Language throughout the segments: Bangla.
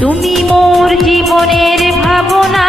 তুমি মোর জীবনের ভাবনা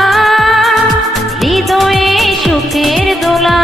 হৃদয়ে সুখের দোলা।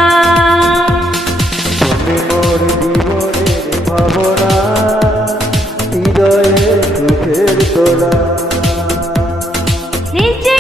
তুমি মোর জীবনের ভাবনা হৃদয়ে সুখের দোলা। নিজে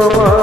তোমার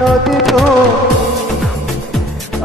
নদী তো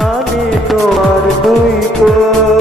আমি তোমার দুই কোয়া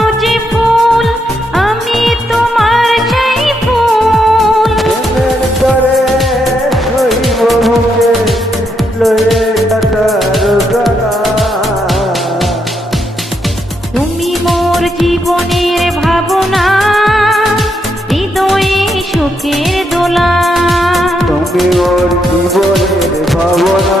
ওর জীবনের ভাবনা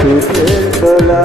সুখের তোলা।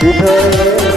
Peter.